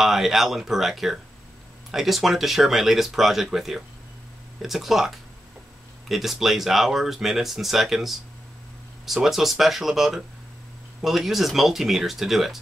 Hi, Alan Parekh here. I just wanted to share my latest project with you. It's a clock. It displays hours, minutes, and seconds. So what's so special about it? Well, it uses multimeters to do it.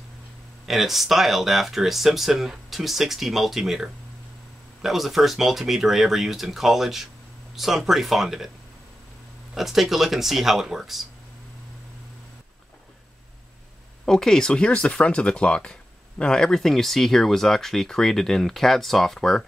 And it's styled after a Simpson 260 multimeter. That was the first multimeter I ever used in college, so I'm pretty fond of it. Let's take a look and see how it works. Okay, so here's the front of the clock. Uh, everything you see here was actually created in CAD software,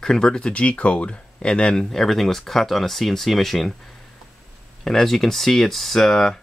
converted to G-code, and then everything was cut on a CNC machine. And as you can see, it's uh,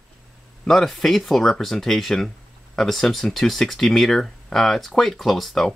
not a faithful representation of a Simpson 260 meter. Uh, it's quite close though.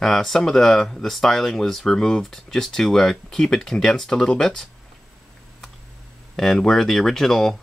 Uh, some of the, the styling was removed just to uh, keep it condensed a little bit. And where the original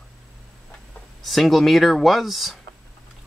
single meter was,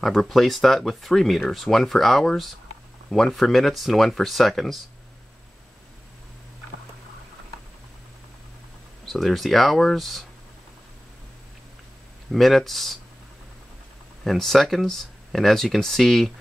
I've replaced that with three meters, one for hours, one for minutes, and one for seconds. So there's the hours, minutes, and seconds. And as you can see,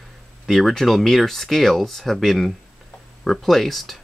the original meter scales have been replaced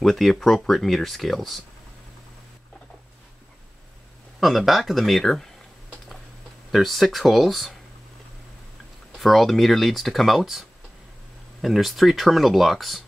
with the appropriate meter scales. On the back of the meter, there's six holes for all the meter leads to come out. And there's three terminal blocks.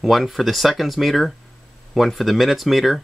One for the seconds meter, one for the minutes meter,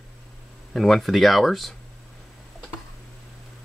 and one for the hours.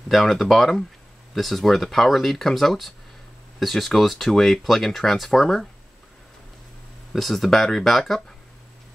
Down at the bottom, this is where the power lead comes out. This just goes to a plug-in transformer. This is the battery backup,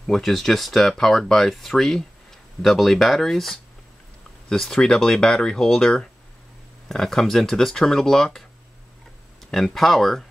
which is just uh, powered by three AA batteries. This 3 AA battery holder uh, comes into this terminal block and power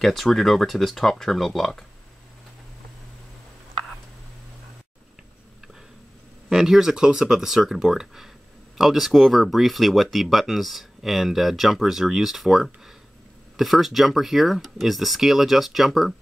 gets routed over to this top terminal block. And here's a close-up of the circuit board. I'll just go over briefly what the buttons and uh, jumpers are used for. The first jumper here is the scale adjust jumper.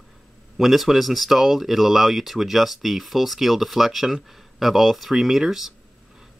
When this one is installed, it'll allow you to adjust the full scale deflection of all three meters.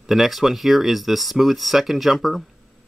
The next one here is the smooth second jumper.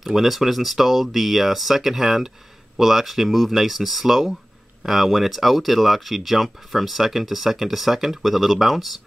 When this one is installed, the uh, second hand will actually move nice and slow. Uh, when it's out, it'll actually jump from second to second to second with a little bounce.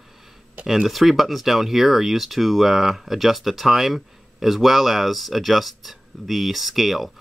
And the three buttons down here are used to uh, adjust the time as well as adjust the scale.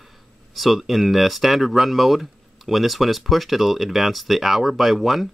So in the standard run mode, when this one is pushed, it'll advance the hour by one.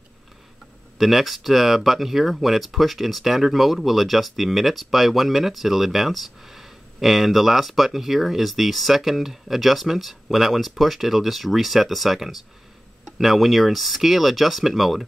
The next uh, button here, when it's pushed in standard mode, will adjust the minutes by one minute. It'll advance. And the last button here is the second adjustment. When that one's pushed, it'll just reset the seconds. Now, when you're in scale adjustment mode,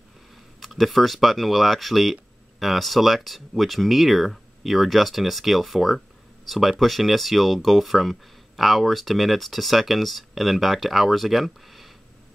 the first button will actually uh, select which meter you're adjusting the scale for. So by pushing this, you'll go from hours to minutes to seconds and then back to hours again.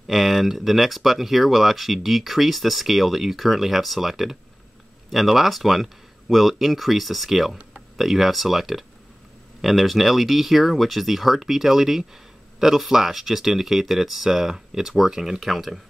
And the next button here will actually decrease the scale that you currently have selected. And the last one will increase the scale that you have selected. And there's an LED here, which is the heartbeat LED. That'll flash just to indicate that it's, uh, it's working and counting.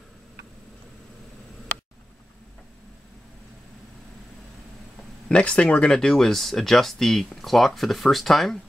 Next thing we're going to do is adjust the clock for the first time.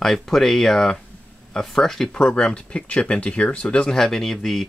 I've put a, uh, a freshly programmed PIC chip into here, so it doesn't have any of the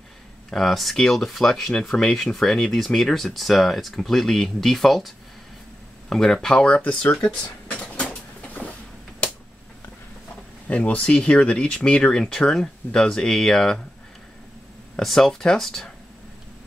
uh, scale deflection information for any of these meters. It's, uh, it's completely default. I'm going to power up the circuit and we'll see here that each meter in turn does a, uh, a self-test.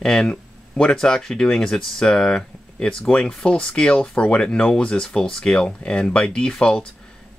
And what it's actually doing is it's uh, it's going full scale for what it knows is full scale. And by default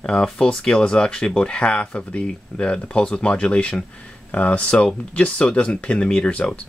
uh, full scale is actually about half of the, the, the pulse width modulation. Uh, so just so it doesn't pin the meters out.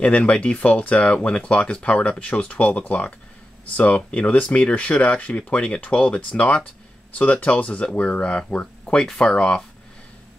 And then by default uh, when the clock is powered up it shows 12 o'clock. So you know this meter should actually be pointing at 12 it's not so that tells us that we're, uh, we're quite far off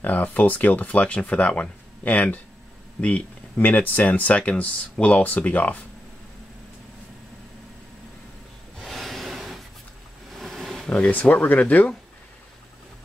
uh, full scale deflection for that one. And the minutes and seconds will also be off. Okay, so what we're going to do,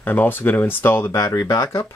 I'm also going to install the battery backup.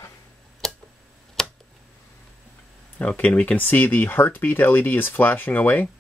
Okay, and we can see the heartbeat LED is flashing away.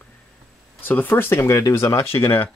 So the first thing I'm going to do is I'm actually going to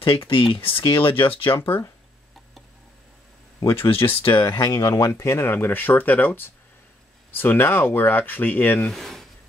take the scale adjust jumper which was just uh, hanging on one pin and I'm going to short that out. So now we're actually in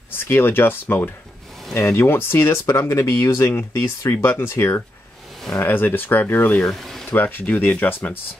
scale adjust mode. And you won't see this, but I'm going to be using these three buttons here, uh, as I described earlier, to actually do the adjustments.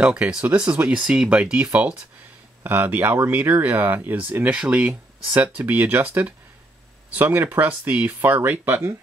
Okay, so this is what you see by default. Uh, the hour meter uh, is initially set to be adjusted. So I'm going to press the far right button,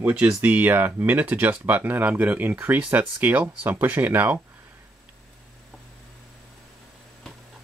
which is the uh, minute adjust button, and I'm going to increase that scale. So I'm pushing it now.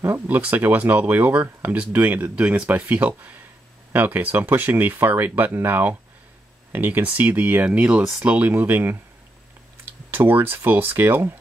Well, looks like it wasn't all the way over. I'm just doing it, doing this by feel. Okay, so I'm pushing the far right button now, and you can see the uh, needle is slowly moving towards full scale.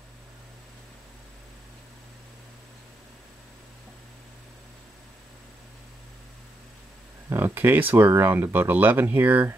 Okay, so we're around about 11 here,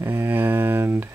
and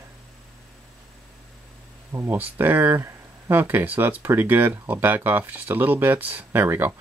almost there. Okay, so that's pretty good. I'll back off just a little bit. There we go.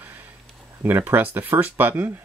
I'm going to press the first button.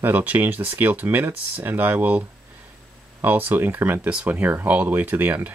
That'll change the scale to minutes, and I will also increment this one here all the way to the end.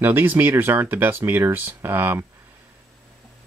Now these meters aren't the best meters. Um,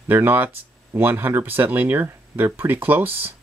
they're not 100% linear. They're pretty close.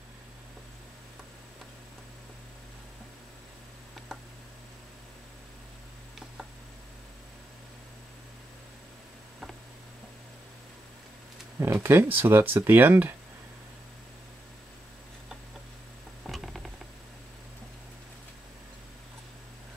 Okay, so that's at the end.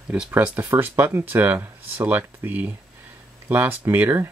I just press the first button to select the last meter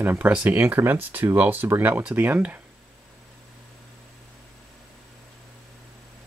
and I'm pressing increments to also bring that one to the end.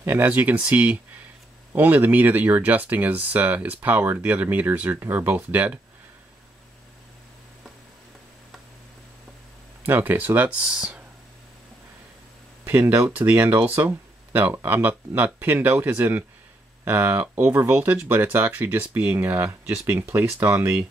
And as you can see, only the meter that you're adjusting is uh, is powered. The other meters are, are both dead. Okay, so that's pinned out to the end also. No, I'm not not pinned out as in uh, over voltage, but it's actually just being uh, just being placed on the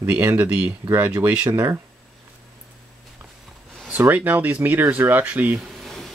the end of the graduation there. So right now these meters are actually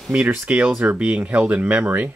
meter scales are being held in memory.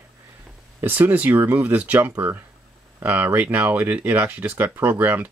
As soon as you remove this jumper, uh, right now it it actually just got programmed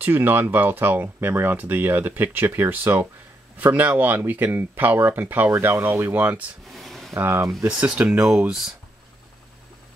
to non-volatile memory onto the uh, the PIC chip here. So from now on, we can power up and power down all we want. Um, the system knows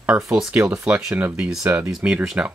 our full scale deflection of these uh, these meters now.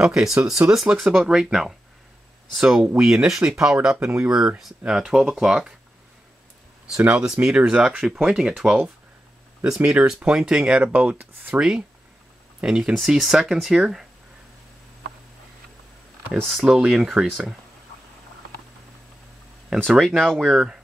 Okay, so so this looks about right now. So we initially powered up and we were uh, 12 o'clock. So now this meter is actually pointing at 12. This meter is pointing at about 3. And you can see seconds here is slowly increasing. And so right now we're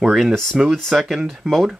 we're in the smooth second mode.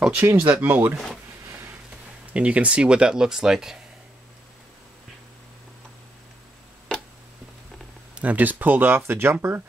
I'll change that mode and you can see what that looks like. I've just pulled off the jumper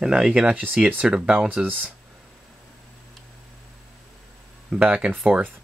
and now you can actually see it sort of bounces back and forth.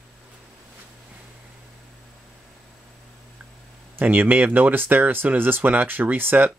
And you may have noticed there, as soon as this one actually reset,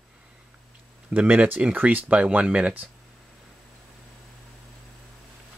the minutes increased by one minute.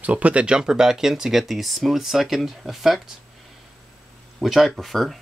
So I'll put that jumper back in to get the smooth second effect, which I prefer.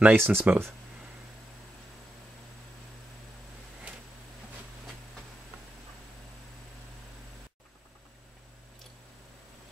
Nice and smooth.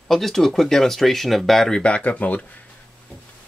I'll just do a quick demonstration of battery backup mode.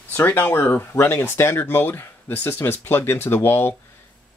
So right now we're running in standard mode. The system is plugged into the wall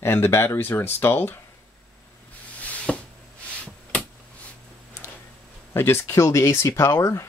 and the batteries are installed. I just killed the AC power.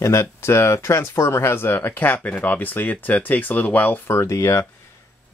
And that uh, transformer has a, a, cap in it, obviously. It uh, takes a little while for the uh,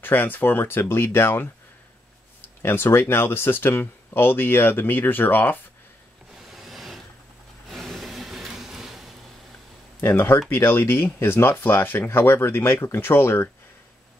transformer to bleed down. And so right now the system, all the uh, the meters are off. And the heartbeat LED is not flashing. However, the microcontroller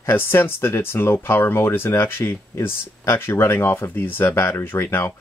has sensed that it's in low power mode is actually is actually running off of these uh, batteries right now.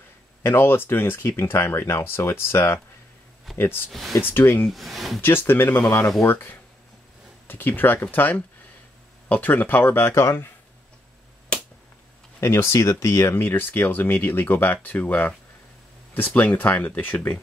And all it's doing is keeping time right now. So it's uh, It's, it's doing just the minimum amount of work to keep track of time. I'll turn the power back on and you'll see that the uh, meter scales immediately go back to uh, displaying the time that they should be.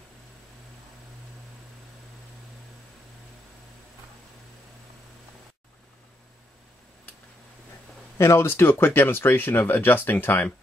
And I'll just do a quick demonstration of adjusting time.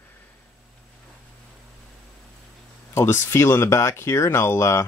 I'll just feel in the back here and I'll uh,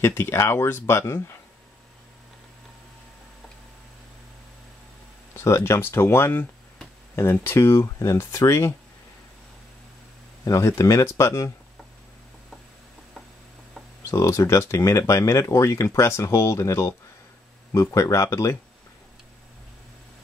hit the hours button. So that jumps to 1, and then 2, and then 3. And I'll hit the minutes button. So those are adjusting minute by minute, or you can press and hold and it'll move quite rapidly.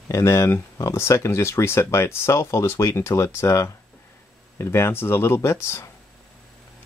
And then, well, the seconds just reset by itself. I'll just wait until it uh, advances a little bit.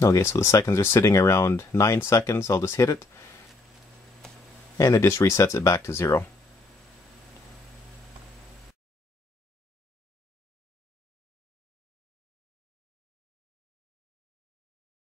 Okay, so the seconds are sitting around 9 seconds. I'll just hit it. And it just resets it back to zero.